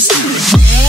Spirit.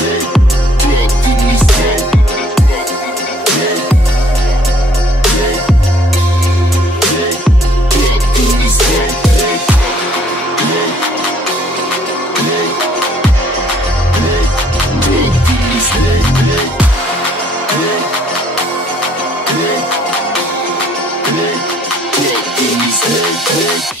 We'll be.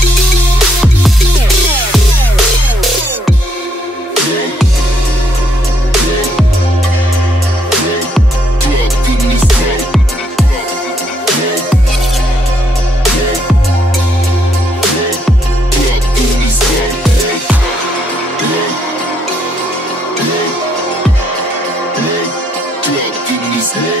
Peace.